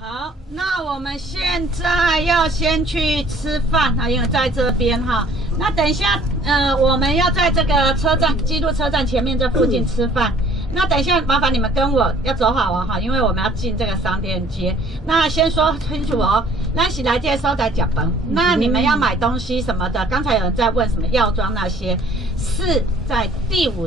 好，那我们现在要先去吃饭啊，因为在这边哈。那等一下，呃，我们要在这个车站，基督车站前面这附近吃饭。那等一下，麻烦你们跟我要走好哦哈，因为我们要进这个商店街。那先说清楚哦，那是来这时候在讲崩。那你们要买东西什么的，刚才有人在问什么药妆那些，是在第五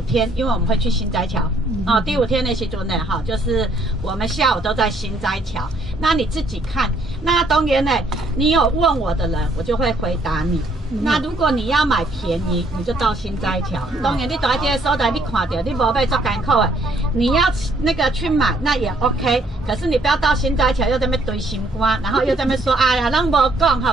天，因为我们会去新斋桥啊。第五天那些就那哈，就是我们下午都在新斋桥。那你自己看。那当然呢，你有问我的人，我就会回答你。那如果你要买便宜，你就到新斋桥。当然，你在这个所在，你看到你无要做艰苦的，你要那个去买，那也 OK。可是你不要到新斋桥又在那堆新瓜，然后又在那说，哎呀，那无讲哈，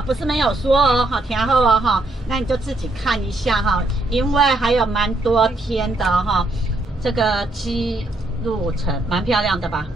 不是没有说哦，好，听好哦哈。那你就自己看一下哈，因为还有蛮多天的哈，这个基路程蛮漂亮的吧？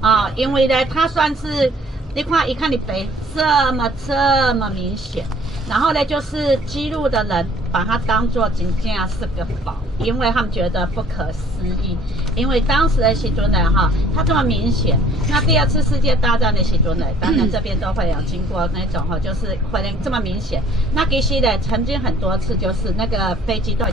啊，因为呢，它算是。你看，一看你肥这么这么明显，然后呢，就是记录的人把它当做真正是个宝，因为他们觉得不可思议。因为当时的西尊呢，哈，它这么明显。那第二次世界大战的西尊呢，当然这边都会有经过那种哈，就是会这么明显。那其实呢，曾经很多次就是那个飞机都已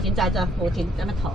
经在这附近这么投。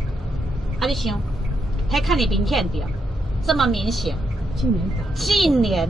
啊，你想，还看你明显点，这么明显。近年近年。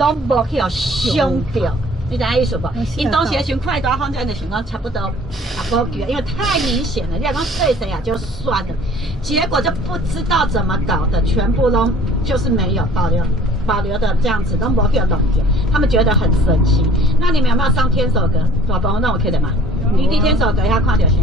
拢无去有伤掉，你知影意思不？因当时像快刀放在的情况差不多啊，无举，因为太明显了。你讲碎碎啊就算了，结果就不知道怎么搞的，全部都就是没有保留，保留的这样子都无去弄掉，他们觉得很神奇。那你们有没有上天守阁？大帮我弄我去的嘛？你第天守阁遐看到啥？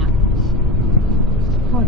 看到。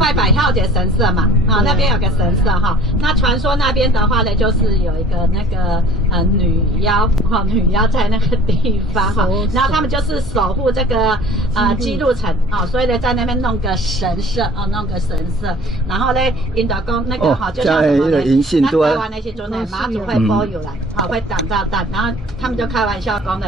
快百号节神社嘛，啊，那边有个神社哈。那传说那边的话呢，就是有一个那个呃女妖哈，女妖在那个地方哈。然后他们就是守护这个呃基路城啊，所以呢在那边弄个神社啊，弄个神社。然后呢，引导宫那个哈，就像什么呢？那台湾那些中呢，妈祖会包有来，好会挡炸弹。然后他们就开玩笑讲呢，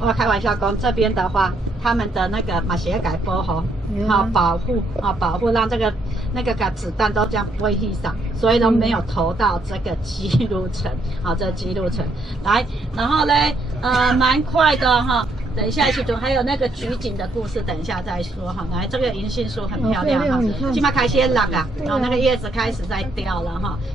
我开玩笑讲这边的话。他们的那个马鞋改波哈，好保护啊，保护让这个那个个子弹都这样飞地上，所以都没有投到这个基路城，好，这基路城来，然后嘞，呃，蛮快的哈，等一下去做，还有那个取景的故事，等一下再说哈。来，这个银杏树很漂亮哈，起码开些浪啊，然后那个叶子开始在掉了哈，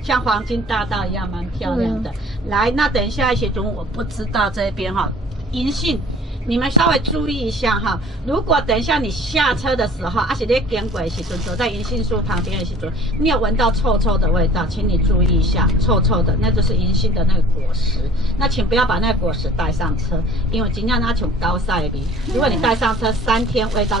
像黄金大道一样，蛮漂亮的。来，那等一下一些中我不知道这边哈，银杏。你们稍微注意一下哈，如果等一下你下车的时候，而且你经过的时阵，走在银杏树旁边的时阵，你有闻到臭臭的味道，请你注意一下，臭臭的，那就是银杏的那个果实。那请不要把那个果实带上车，因为尽量它从高晒里，如果你带上车三天，味道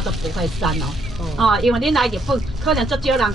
都不会散哦。哦，因为你来日本可能足少人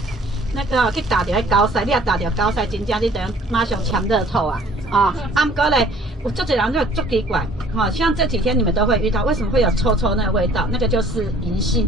那个去打掉高塞，你要打掉高塞，真正你等马上呛热臭啊。啊，阿哥嘞，我这几两就足奇怪，哈，像这几天你们都会遇到，为什么会有臭臭那个味道？那个就是银杏，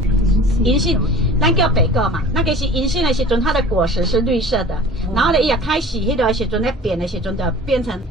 银杏，咱叫北果嘛，那个是银杏的时阵，它的果实是绿色的，然后呢，一开始迄个时阵咧扁的时阵就变成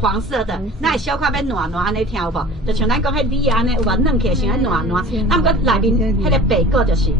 黄色的，那小块要软软安尼听有无？就像咱讲迄梨安尼有无嫩起来像软软，阿哥内面迄个白果就是。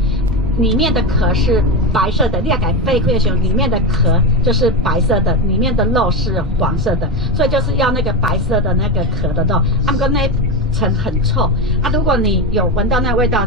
里面的壳是白色的，裂开贝壳的时候，里面的壳就是白色的，里面的肉是黄色的，所以就是要那个白色的那个壳的肉。阿哥那层很臭啊！如果你有闻到那味道，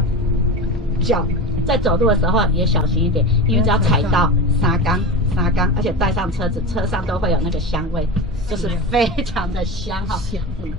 脚在走路的时候也小心一点，因为只要踩到沙缸、沙缸，而且带上车子，车上都会有那个香味，就是非常的香哈。嗯。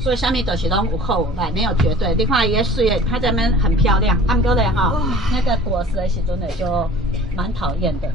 所以下面都是拢有好有坏，没有绝对。你看伊个水，它这边很漂亮。按过来哈，那个果实的时阵呢，就蛮讨厌的。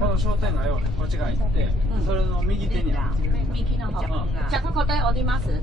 この商店街をこっち側行って、それの右手に。右の方。じゃここで降ります。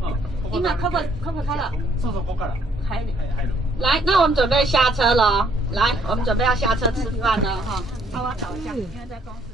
今ここここから。そうそうここから。入る。入る。来，那我们准备下车了。来，我们准备要下车吃饭了哈。帮我找一下，因为在公司。